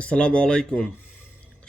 আসসালামু আলাইকুম।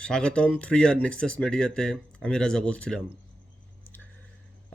স্বাগতম থ্রি আর নেক্সাস মিডিয়াতে আমি রাজা বলছিলাম।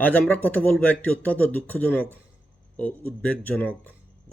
আজ আমরা কথা বলব একটি অত্যন্ত দুঃখজনক ও উদ্বেগজনক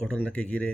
ঘটনাকে ঘিরে।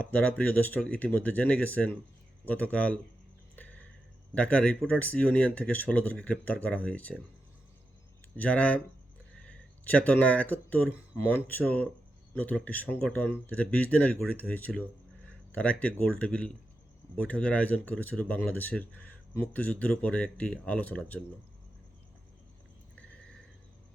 আপনারা প্রিয় দর্শক ইতিমধ্যে জেনে গেছেন, গতকাল ঢাকা রিপোর্টার্স ইউনিয়ন থেকে ষোলো জনকে গ্রেপ্তার করা হয়েছে। যারা চেতনা একাত্তর মঞ্চ নতুন একটি সংগঠন, যেটা বিশ দিন আগে গঠিত হয়েছিল, তারা একটি গোল টেবিল বৈঠকের আয়োজন করেছিল বাংলাদেশের মুক্তিযুদ্ধের উপরে একটি আলোচনার জন্য।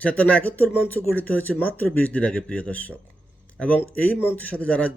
চেতনা একাত্তর মঞ্চ গঠিত হয়েছে মাত্র বিশ দিন আগে, প্রিয় দর্শক। এবং এই মঞ্চের সাথে যারা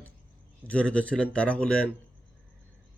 জড়িত ছিলেন, তারা হলেন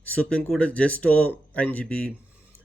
সুপ্রিম কোর্টের জ্যেষ্ঠ আইনজীবী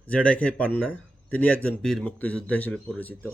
জেডাইখাই পান্না। তিনি একজন বীর মুক্তিযোদ্ধা হিসেবে পরিচিত।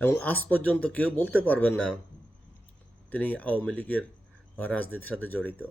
এবং আজ পর্যন্ত কেউ বলতে পারবেন না, তিনি আওয়ামী লীগের রাজনীতির সাথে জড়িত।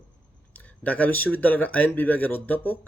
ঢাকা বিশ্ববিদ্যালয়ের আইন বিভাগের অধ্যাপক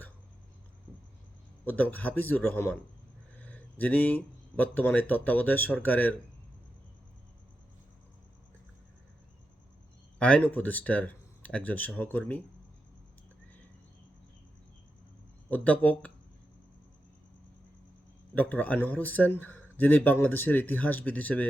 অধ্যাপক হাফিজুর রহমান, যিনি বর্তমানে তত্ত্বাবধায়ক সরকারের আইন উপদেষ্টার একজন সহকর্মী। অধ্যাপক ডক্টর আনোয়ার হোসেন, যিনি বাংলাদেশের ইতিহাসবিদ হিসেবে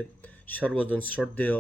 সর্বজন শ্রদ্ধেয়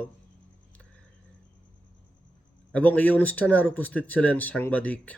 এবং এই অনুষ্ঠানে আর উপস্থিত ছিলেন সাংবাদিক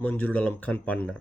মঞ্জুরুল আলম খান পান্না,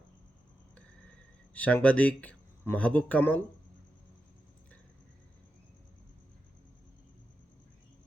সাংবাদিক মাহবুব কামাল,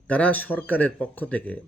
তারা সরকারের পক্ষ থেকে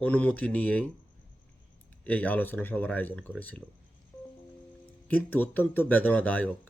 অনুমতি নিয়েই এই আলোচনা সভার আয়োজন করেছিল। কিন্তু অত্যন্ত বেদনাদায়ক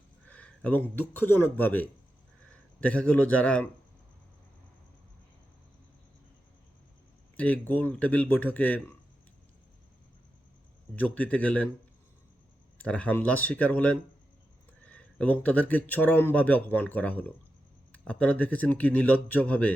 এবং দুঃখজনকভাবে দেখা গেল যারা এই গোল টেবিল বৈঠকে যোগ দিতে গেলেন, তারা হামলার শিকার হলেন এবং তাদেরকে চরমভাবে অপমান করা হলো। আপনারা দেখেছেন কি নির্লজ্জভাবে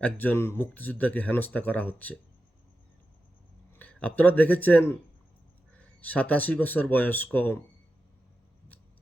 একজন মুক্তিযোদ্ধাকে হেনস্থা করা হচ্ছে। আপনারা দেখেছেন সাতাশি বছর বয়স্ক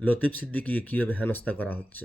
লতিফ সিদ্দিকিকে কীভাবে হেনস্থা করা হচ্ছে,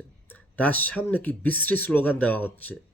তার সামনে কি বিশ্রী স্লোগান দেওয়া হচ্ছে?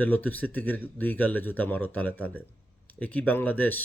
যে লতিফ সিদ্দিকের দুই গালে জুতা মারো তালে তালে। এ কি বাংলাদেশ।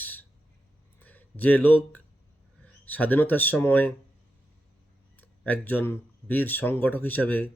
যে লোক স্বাধীনতার সময় একজন বীর সংগঠক হিসাবে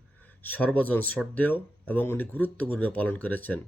সর্বজন শ্রদ্ধেয় এবং উনি গুরুত্বপূর্ণ পালন করেছেন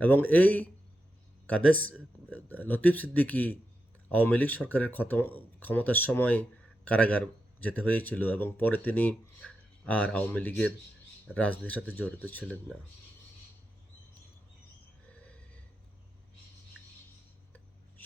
এবং এই কাদেশ লতিফ সিদ্দিকি আওয়ামী লীগ সরকারের ক্ষত, ক্ষমতার সময় কারাগার যেতে হয়েছিল এবং পরে তিনি আর আওয়ামী লীগের রাজনীতির সাথে জড়িত ছিলেন না।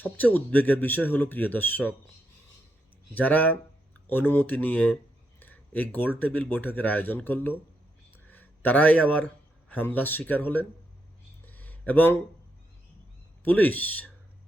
সবচেয়ে উদ্বেগের বিষয় হলো, প্রিয় দর্শক, যারা অনুমতি নিয়ে এই গোল টেবিল বৈঠকের আয়োজন করল, তারাই আবার হামলার শিকার হলেন এবং পুলিশ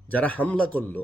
যারা হামলা করল,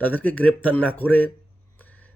তাদেরকে গ্রেপ্তার না করে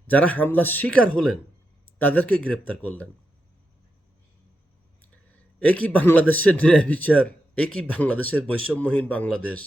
যারা হামলার শিকার হলেন, তাদেরকে গ্রেপ্তার করলেন। একই বাংলাদেশের ন্যায় বিচার, একই বাংলাদেশের বৈষম্যহীন বাংলাদেশ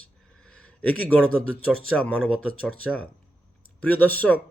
একই গণতন্ত্রের চর্চা মানবতার চর্চা। প্রিয় দর্শক,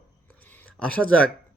আসা যাক,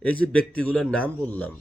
এই যে ব্যক্তিগুলোর নাম বললাম,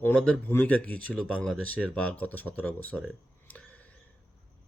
ওনাদের ভূমিকা কী ছিল বাংলাদেশের বা গত সতেরো বছরে?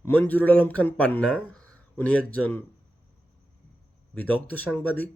মঞ্জুরুল আলম খান পান্না, উনি একজন বিদগ্ধ সাংবাদিক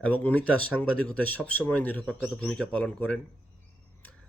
এবং উনি তার সাংবাদিকতায় সবসময় নিরপেক্ষতা ভূমিকা পালন করেন।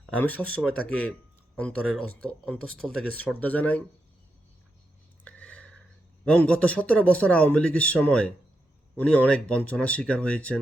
আমি সবসময় তাকে অন্তরের অন্ত- অন্তঃস্থল থেকে শ্রদ্ধা জানাই। এবং গত সতেরো বছর আওয়ামী লীগের সময় উনি অনেক বঞ্চনার শিকার হয়েছেন,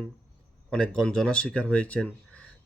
অনেক গঞ্জনার শিকার হয়েছেন।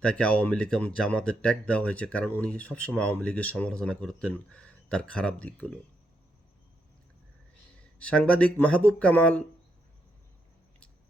তাকে আওয়ামী লীগ এবং জামাতের ট্যাগ দেওয়া হয়েছে কারণ উনি সবসময় আওয়ামী লীগের সমালোচনা করতেন তার খারাপ দিকগুলো। সাংবাদিক মাহবুব কামাল,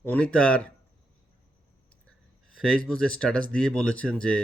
উনি তার ফেসবুকে স্ট্যাটাস দিয়ে বলেছেন যে,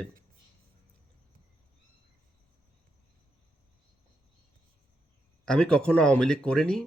আমি কখনো আওয়ামী লীগ করিনি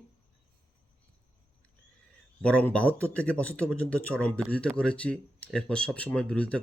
বরং বাহাত্তর থেকে পঁচাত্তর পর্যন্ত চরম বিরোধিতা করেছি। এরপর সবসময় বিরোধিতা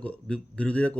বিরোধিতা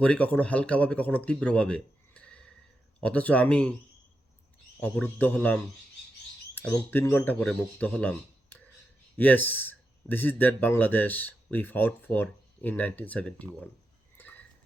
করি কখনো হালকাভাবে, কখনো তীব্রভাবে। অথচ আমি অবরুদ্ধ হলাম এবং তিন ঘণ্টা পরে মুক্ত হলাম। Yes this is that Bangladesh we fought for in nineteen seventy one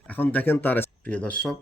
এখন দেখেন তার প্রিয় দর্শক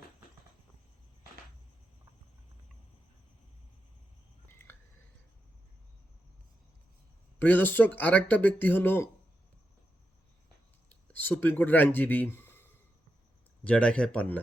প্রিয় দর্শক আর একটা ব্যক্তি হলো সুপ্রিম কোর্টের আইনজীবী জেডা খেয়ে পান না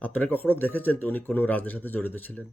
আপনারা কখনো দেখেছেন উনি কোনো রাজনীতির সাথে জড়িত ছিলেন?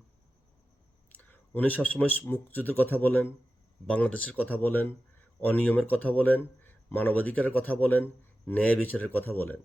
উনি সবসময় মুক্তিযুদ্ধের কথা বলেন, বাংলাদেশের কথা বলেন, অনিয়মের কথা বলেন, মানবাধিকারের কথা বলেন, ন্যায় বিচারের কথা বলেন।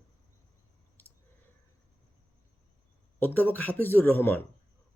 অধ্যাপক হাফিজুর রহমান,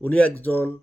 উনি একজন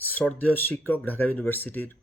শ্রদ্ধেয় শিক্ষক ঢাকা ইউনিভার্সিটির।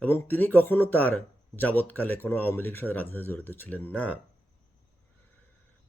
এবং তিনি কখনো তার যাবৎকালে কোনো আওয়ামী লীগের সাথে রাজনীতিতে জড়িত ছিলেন না।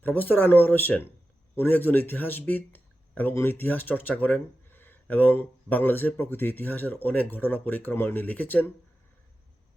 প্রফেসর আনোয়ার হোসেন, উনি একজন ইতিহাসবিদ এবং উনি ইতিহাস চর্চা করেন এবং বাংলাদেশের প্রকৃতি ইতিহাসের অনেক ঘটনা পরিক্রমা উনি লিখেছেন।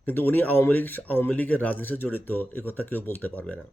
কিন্তু উনি আওয়ামী লীগ, আওয়ামী লীগের রাজনীতিতে জড়িত, এ কথা কেউ বলতে পারবে না।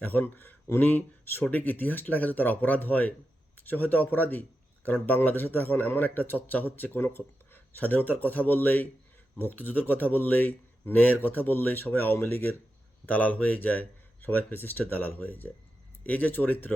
এখন উনি সঠিক ইতিহাস লেখা যে তার অপরাধ হয়, সে হয়তো অপরাধী। কারণ বাংলাদেশে তো এখন এমন একটা চর্চা হচ্ছে, কোনো স্বাধীনতার কথা বললেই, মুক্তিযুদ্ধের কথা বললেই, ন্যায়ের কথা বললেই সবাই আওয়ামী লীগের দালাল হয়ে যায়, সবাই ফেসিস্টের দালাল হয়ে যায়। এই যে চরিত্র,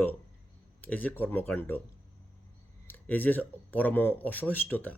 এই যে কর্মকাণ্ড, এই যে পরম অসহিষ্ণুতা,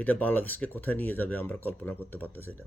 এটা বাংলাদেশকে কোথায় নিয়ে যাবে আমরা কল্পনা করতে পারতেছি না।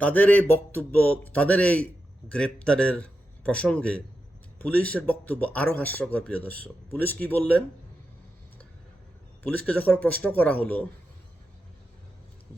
তাদের এই বক্তব্য, তাদের এই গ্রেপ্তারের প্রসঙ্গে পুলিশের বক্তব্য আরও হাস্যকর, প্রিয় দর্শক। পুলিশ কি বললেন? পুলিশকে যখন প্রশ্ন করা হলো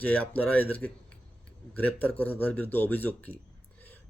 যে আপনারা এদেরকে গ্রেপ্তার করে তাদের বিরুদ্ধে অভিযোগ কি,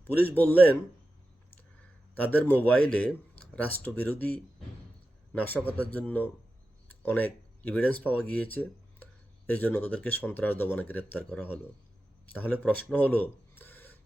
পুলিশ বললেন, তাদের মোবাইলে রাষ্ট্রবিরোধী নাশকতার জন্য অনেক এভিডেন্স পাওয়া গিয়েছে। এই জন্য তাদেরকে সন্ত্রাস দমনে গ্রেপ্তার করা হলো। তাহলে প্রশ্ন হলো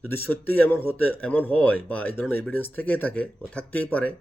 যদি সত্যিই এমন হতে, এমন হয় বা এই ধরনের এভিডেন্স থেকেই থাকে ও থাকতেই পারে,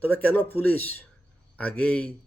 তবে কেন পুলিশ আগেই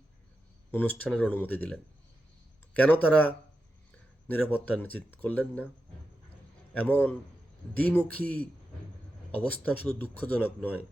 অনুষ্ঠানের অনুমতি দিলেন? কেন তারা নিরাপত্তা নিশ্চিত করলেন না? এমন দ্বিমুখী অবস্থান শুধু দুঃখজনক নয়,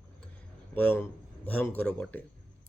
বরং ভয়ঙ্কর বটে।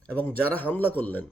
এবং যারা হামলা করলেন,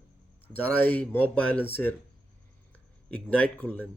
যারা এই মব ভায়োলেন্সের ইগনাইট করলেন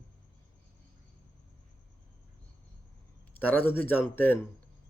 তারা যদি জানতেন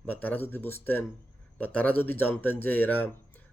বা তারা যদি বুঝতেন বা তারা যদি জানতেন যে এরা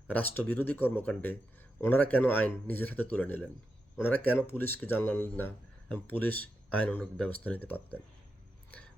রাষ্ট্রবিরোধী কর্মকাণ্ডে ওনারা কেন আইন নিজের হাতে তুলে নিলেন? ওনারা কেন পুলিশকে জানালেন না এবং পুলিশ আইন অনুক ব্যবস্থা নিতে পারতেন?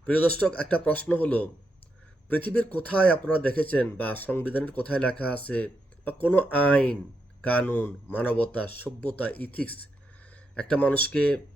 প্রিয় দর্শক, একটা প্রশ্ন হলো, পৃথিবীর কোথায় আপনারা দেখেছেন বা সংবিধানের কোথায় লেখা আছে বা কোনো আইন, কানুন, মানবতা, সভ্যতা, ইথিক্স একটা মানুষকে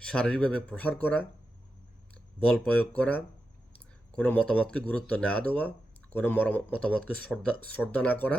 শারীরিকভাবে প্রহার করা বল প্রয়োগ করা, কোনো মতামতকে গুরুত্ব না দেওয়া, কোনো মতামতকে শ্রদ্ধা শ্রদ্ধা না করা,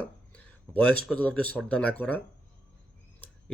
বয়স্ক জনকে শ্রদ্ধা না করা,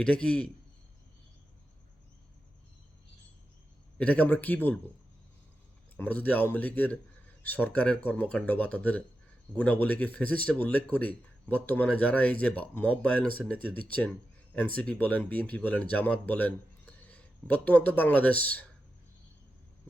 এটা কি, এটাকে আমরা কি বলব? আমরা যদি আওয়ামী লীগের সরকারের কর্মকাণ্ড বা তাদের গুণাবলীকে ফেসিস হিসেবে উল্লেখ করি, বর্তমানে যারা এই যে মব ভায়োলেন্সের নেতৃত্ব দিচ্ছেন, এনসিপি বলেন, বিএনপি বলেন, জামাত বলেন, বর্তমান তো বাংলাদেশ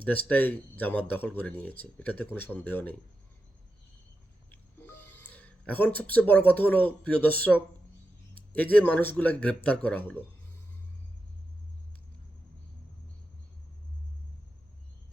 দেশটাই জামাত দখল করে নিয়েছে, এটাতে কোনো সন্দেহ নেই। এখন সবচেয়ে বড় কথা হলো, প্রিয় দর্শক, এই যে মানুষগুলাকে গ্রেপ্তার করা হলো,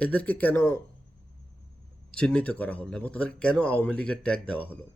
এদেরকে কেন চিহ্নিত করা হলো এবং তাদেরকে কেন আওয়ামী লীগের ট্যাগ দেওয়া হলো?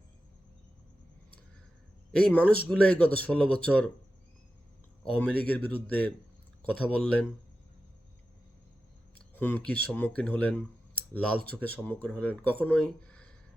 এই মানুষগুলোই গত ষোলো বছর আওয়ামী লীগের বিরুদ্ধে কথা বললেন হুমকির সম্মুখীন হলেন, লাল চোখের সম্মুখীন হলেন, কখনোই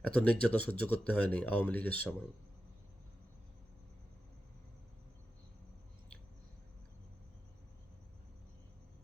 এত নির্যাতন সহ্য করতে হয়নি আওয়ামী লীগের সময়।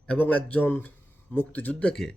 এবং একজন মুক্তিযোদ্ধাকে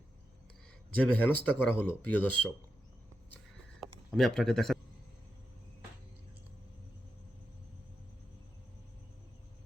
যেভাবে হেনস্থা করা হলো, প্রিয় দর্শক। আমি আপনাকে দেখা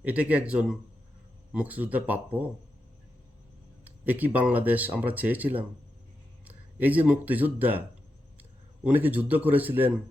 এটা কি একজন মুক্তিযোদ্ধার প্রাপ্য এ কি বাংলাদেশ আমরা চেয়েছিলাম? এই যে মুক্তিযোদ্ধা, উনি কি যুদ্ধ করেছিলেন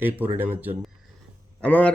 এই পরিণামের জন্য? আমার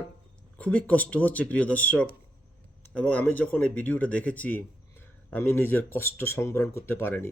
খুবই কষ্ট হচ্ছে, প্রিয় দর্শক, এবং আমি যখন এই ভিডিওটা দেখেছি, আমি নিজের কষ্ট সংবরণ করতে পারিনি।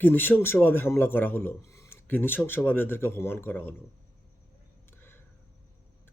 কি নৃশংসভাবে হামলা করা হলো? কি নৃশংসভাবে এদেরকে অপমান করা হলো?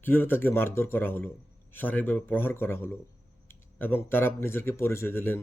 কীভাবে তাকে মারধর করা হলো? শারীরিকভাবে প্রহার করা হলো এবং তারা নিজেকে পরিচয় দিলেন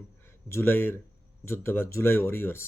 জুলাইয়ের যোদ্ধা বা জুলাই ওয়ারিয়ার্স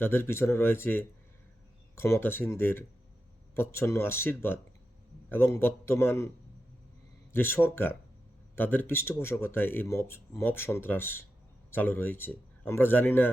যাদের পিছনে রয়েছে ক্ষমতাসীনদের প্রচ্ছন্ন আশীর্বাদ এবং বর্তমান যে সরকার, তাদের পৃষ্ঠপোষকতায় এই মব মব সন্ত্রাস চালু রয়েছে। আমরা জানি না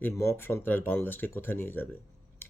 এই মব সন্ত্রাস বাংলাদেশকে কোথায় নিয়ে যাবে।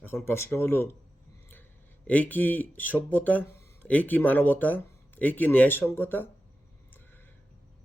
এখন প্রশ্ন হলো, এই কি সভ্যতা, এই কি মানবতা এই কি ন্যায়সঙ্গতা?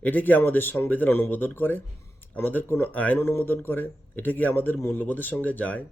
এটা কি আমাদের সংবিধান অনুমোদন করে? আমাদের কোনো আইন অনুমোদন করে? এটা কি আমাদের মূল্যবোধের সঙ্গে যায়?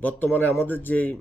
বর্তমানে আমাদের যে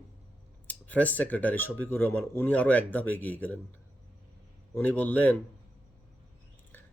প্রেস সেক্রেটারি শফিকুর রহমান, উনি আরও এক ধাপ এগিয়ে গেলেন। উনি বললেন,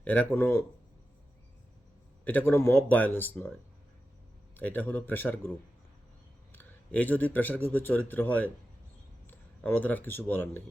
এরা কোনো, এটা কোনো মব ভায়োলেন্স নয়। এটা হলো প্রেশার গ্রুপ। এই যদি প্রেশার গ্রুপের চরিত্র হয় আমাদের আর কিছু বলার নেই।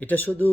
এটা শুধু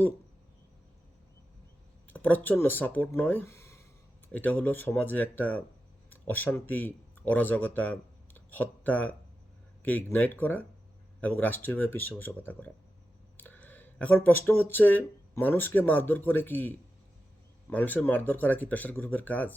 প্রচ্ছন্ন সাপোর্ট নয়, এটা হলো সমাজে একটা অশান্তি, অরাজকতা, হত্যাকে ইগনাইট করা এবং রাষ্ট্রীয়ভাবে পৃষ্ঠপোষকতা করা। এখন প্রশ্ন হচ্ছে, মানুষকে মারধর করে কি, মানুষের মারধর করা কি প্রেশার গ্রুপের কাজ?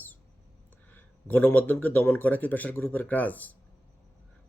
গণমাধ্যমকে দমন করা কি প্রেশার গ্রুপের কাজ?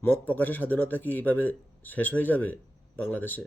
মত প্রকাশের স্বাধীনতা কি এইভাবে শেষ হয়ে যাবে বাংলাদেশে?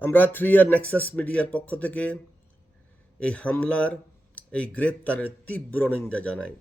আমরা থ্রি ইয়ার নেক্সাস মিডিয়ার পক্ষ থেকে এই হামলার, এই গ্রেপ্তারের তীব্র নিন্দা জানাই।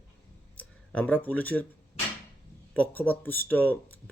আমরা পুলিশের পক্ষপাতপুষ্ট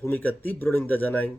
ভূমিকা তীব্র নিন্দা জানাই।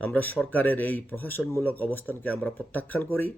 আমরা সরকারের এই প্রশাসনমূলক অবস্থানকে আমরা প্রত্যাখ্যান করি।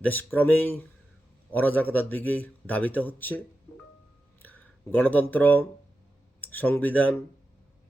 দেশক্রমেই অরাজকতার দিকেই ধাবিত হচ্ছে। গণতন্ত্র সংবিধান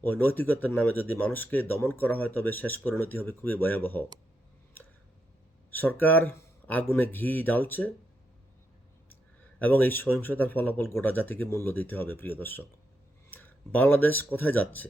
ও নৈতিকতার নামে যদি মানুষকে দমন করা হয়, তবে শেষ পরিণতি হবে খুবই ভয়াবহ। সরকার আগুনে ঘি জ্বালছে এবং এই সহিংসতার ফলাফল গোটা জাতিকে মূল্য দিতে হবে, প্রিয় দর্শক। বাংলাদেশ কোথায় যাচ্ছে?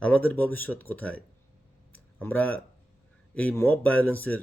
আমাদের ভবিষ্যৎ কোথায়? আমরা এই মব ভায়োলেন্সের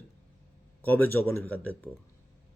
কবে জবানিকার দেখব?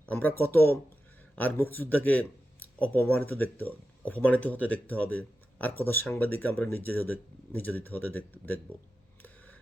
আমরা কত আর মুক্তিযোদ্ধাকে অপমানিত দেখতে, অপমানিত হতে দেখতে হবে? আর কত সাংবাদিককে আমরা নির্যাতিত নির্যাতিত হতে দেখব।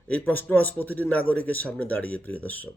এই প্রশ্ন আজ প্রতিটি নাগরিকের সামনে দাঁড়িয়ে, প্রিয় দর্শক।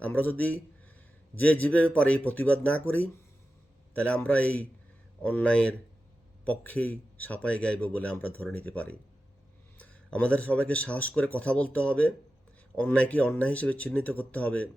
আমরা যদি যে যেভাবে পারে এই প্রতিবাদ না করি, তাহলে আমরা এই অন্যায়ের পক্ষেই সাপাই গাইব বলে আমরা ধরে নিতে পারি। আমাদের সবাইকে সাহস করে কথা বলতে হবে, অন্যায়কে অন্যায় হিসেবে চিহ্নিত করতে হবে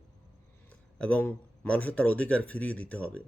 এবং মানুষের তার অধিকার ফিরিয়ে দিতে হবে।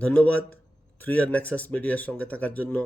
ধন্যবাদ। থ্রি আর নেক্সাস মিডিয়ার সঙ্গে থাকার জন্য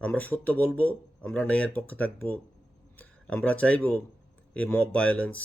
আমরা সত্য বলব, আমরা ন্যায়ের পক্ষে থাকব। আমরা চাইব এই মব ভায়োলেন্স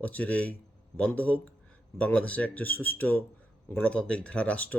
অচিরেই বন্ধ হোক, বাংলাদেশে একটি সুষ্ঠু গণতান্ত্রিক ধারা রাষ্ট্র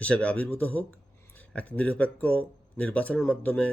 হিসেবে আবির্ভূত হোক, একটি নিরপেক্ষ নির্বাচনের মাধ্যমে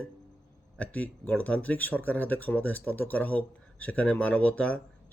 একটি গণতান্ত্রিক সরকারের হাতে ক্ষমতা হস্তান্তর করা হোক, সেখানে মানবতা,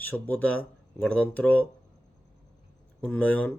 সভ্যতা, গণতন্ত্র, উন্নয়ন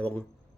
এবং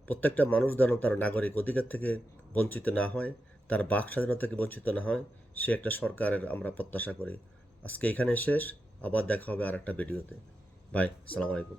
প্রত্যেকটা মানুষ যেন তার নাগরিক অধিকার থেকে বঞ্চিত না হয়, তার বাক স্বাধীনতা থেকে বঞ্চিত না হয়, সে একটা সরকারের আমরা প্রত্যাশা করি। আজকে এখানে শেষ, আবার দেখা হবে আর একটা ভিডিওতে। বাই সালাম আলাইকুম।